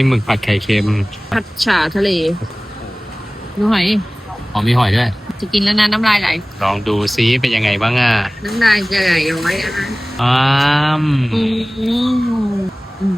นี่หมึกผัดไข่เค็มผัดฉ่าทะเลดูหอยอ๋อมีหอยด้วย จะกินแล้วนะน้ำลายไหลลองดูซิเป็นยังไงบ้างอะน้ำลายจะไหลย้อยอะอ้ามอืมอืม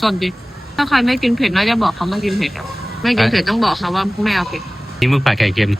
ส่วนดิถ้าใครไม่กินเผ็ดน่าจะบอกเขาไม่กินเผ็ดอะไม่กินเผ็ดต้องบอกเขาว่าไม่เอาเผ็ดนี่หมึกผัดไข่เค็ม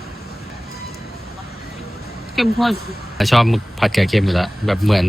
เข้มข้นเราชอบหมึกผัดไข่เค็มอยู่แล้วแบบเหมือน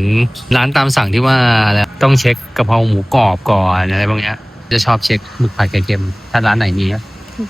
ร้านตามสั่งที่ว่าอะไรต้องเช็คกะเพราหมูกรอบก่อนอะไรพวกเนี้ย จะชอบเช็คหมึกผัดไข่เค็ม ถ้าร้านไหนมีอะ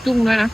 จุ้งด้วยนะ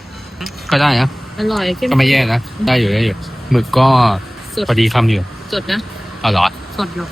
ก็ได้นะ อร่อยเข้มก็ไม่แย่นะ ได้อยู่ได้อยู่หมึกก็สดพอดีคำอยู่สดนะเอาเหรอ สดอยู่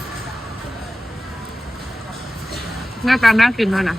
หน้าตาน่ากินด้วยนะ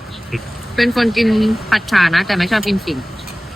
เป็นคนกินผัดฉ่านะ แต่ไม่ชอบกินสิ่ง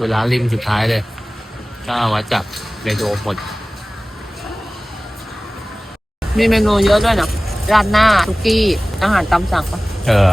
เวลาริมสุดท้ายเลยก็วัดจากเมนูหมด มีเมนูเยอะด้วยนะราดหน้าทุกี้อาหารตามสั่งปะ เออ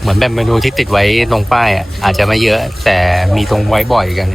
เหมือนแบบเมนูที่ติดไว้ตรงป้ายอะอาจจะไม่เยอะ แต่มีตรงไว้บ่อยกัน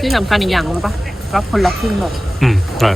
ที่สำคัญอีกอย่างรู้ปะรับคนละครึ่งหมดอืมใช่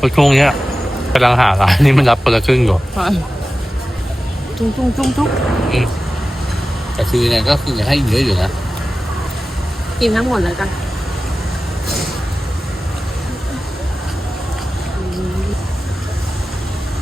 คนช่วงเนี้ยกำลังหาร้านนี่มันรับคนละครึ่งอยู่จุ้งจุ้งจุ้งจุ้งแต่คือเนี่ยก็คือให้เยอะอยู่นะกินทั้งหมดเลยกัน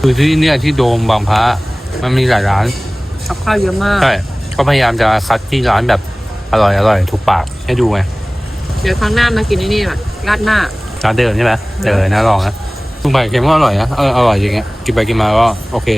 คือที่เนี่ยที่โดมบางพระ มันมีหลายร้านกับข้าวเยอะมาก ใช่ก็พยายามจะคัดที่ร้านแบบอร่อยอร่อยถูกปากให้ดูไงเดี๋ยวครั้งหน้ามากินที่นี่แบบราดหน้าร้านเดิมใช่ไหมเออน่าลองนะตุ้งไปเค็มก็อร่อยนะเอออร่อยจริงเงี้ยกินไปกินมาก็โอเค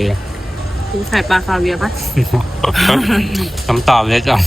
กินไข่ปลาคาเวียร์ปะน้ำตาลเลยจัง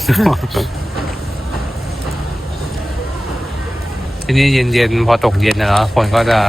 ที่นี่เย็นๆพอตกเย็นนะเนาะคนก็จะ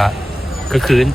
คือคืน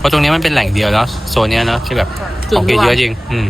เพราะตรงนี้มันเป็นแหล่งเดียวแล้วโซนเนี้ยเนาะที่แบบของกินเยอะจริง อืม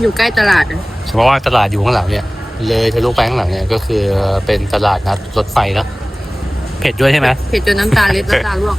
อยู่ใกล้ตลาดนะเพราะว่าตลาดอยู่ข้างหลังเนี่ย เลยทะลุไปข้างหลังเนี่ยก็คือเป็นตลาดนัดรถไฟเนาะเผ็ดด้วยใช่ไหมเผ็ดจนน้ำตาเล็ดน้ำตาร่วง